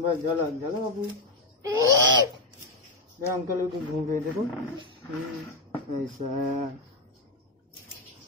बस जला जला बाबू। मैं अंकल को घूम रहे देखो। हम्म, ऐसा है।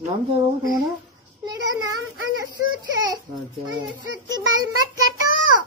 नाम क्या है बाबू तुम्हारा? मेरा नाम अनुसूत है। अच्छा। अनुसूत की बाल मत काटो।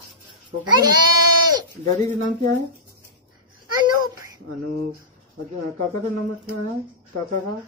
पापा अरे! का- दादी का नाम क्या है? अनूप। अनूप। अच्छा काका का नाम क्या है? काका का?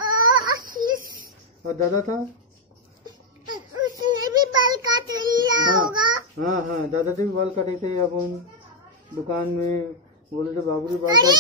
आशीष। और दादा था हाँ हाँ दादा से भी बाल काटे थे अपन दुकान में बोले थे बाबू जी बाल काट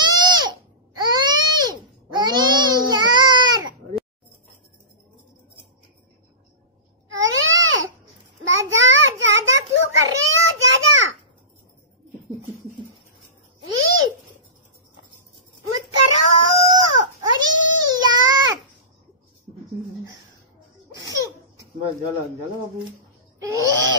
बस जला जला बाबू।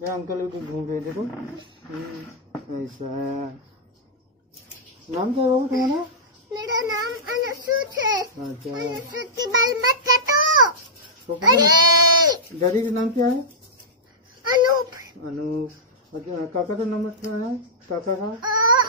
मैं अंकल को घूम रहे देखो। हम्म, ऐसा है। नाम क्या बाबू तुम्हारा? मेरा नाम अनुसूत है। अच्छा। अनुसूत की बाल मत काटो। पापा अरे! दादी का नाम क्या है? अनूप। अनूप। अच्छा काका का नाम क्या है? काका का?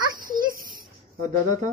आशीष। और दादा था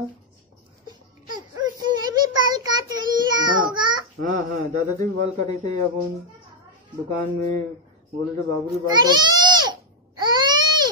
उसने भी बाल काट लिया हाँ। होगा। हाँ हाँ दादा से भी बाल काटे थे अपन दुकान में। बोले थे बाबू जी बाल अरे काट अरे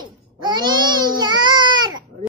अरे हाँ। यार। अरे।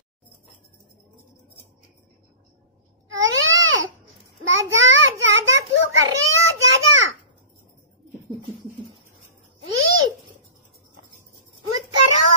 अरे बाजा ज़्यादा क्यों कर रहे हो ज़्यादा? ई, मत करो।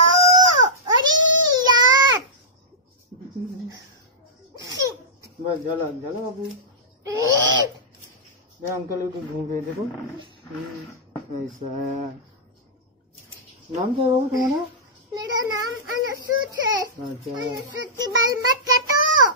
अरे यार। बस जला जला बाबू। मैं अंकल को घूम रहे देखो। हम्म, ऐसा है। नाम क्या बाबू तुम्हारा? मेरा नाम अनुसूत है। अच्छा। अनुसूत की बाल मत काटो।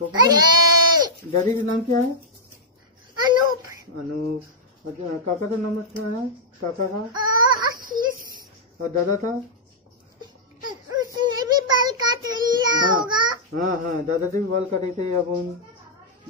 पापा अरे! का- दादी का नाम क्या है? अनूप। अनूप। अच्छा काका का नाम क्या है? काका का? आशीष। और दादा था उसने भी बाल काट लिया हाँ। होगा। हाँ हाँ दादा से भी बाल काटे थे अपन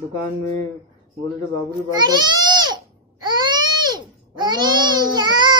दुकान में। बोले थे बाबू जी बाल अरे! काट अरे! अरे हाँ। यार!